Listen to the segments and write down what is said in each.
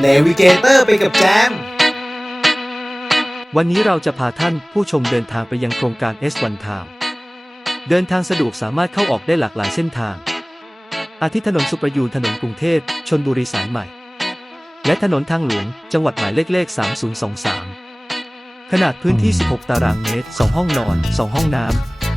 เนวิเกเตอร์ไปกับแจม วันนี้เราจะพาท่านผู้ชมเดินทางไปยังโครงการ S1 Town เดินทางสะดวกสามารถเข้าออกได้หลากหลายเส้นทาง อาทิถนนสุประยูนถนนกรุงเทพชนบุรีสายใหม่ และถนนทางหลวง จังหวัดหมายเลขเลข 3023 ขนาดพื้นที่ 16 ตารางเมตร 2 ห้องนอน 2 ห้องน้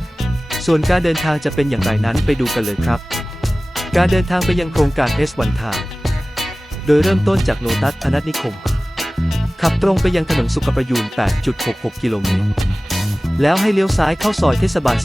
ำ ส่วนการเดินทางจะเป็นอย่างไรนั้นไปดูกันเลยครับ การเดินทางไปยังโครงการ S1 Town โดยเริ่มต้นจากโลตัสพนัสนิคม ขับตรงไปยังถนนสุขประยูน 8.66 กิโลเมตร แล้วให้เลี้ยวซ้ายเข้าซอยเทศบาล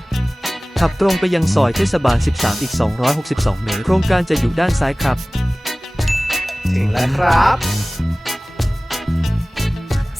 13 ขับตรงไปยังซอยเทศบาล 13 อีก 262 เมตร โครงการจะอยู่ด้านซ้ายครับ ถึงแล้วครับ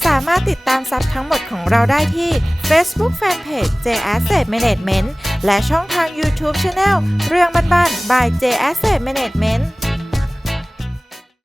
สามารถติดตามซับทั้งหมดของเราได้ที่ Facebook Fanpage J Asset Management และช่องทาง YouTube Channel เรื่องบ้านๆ by J Asset Management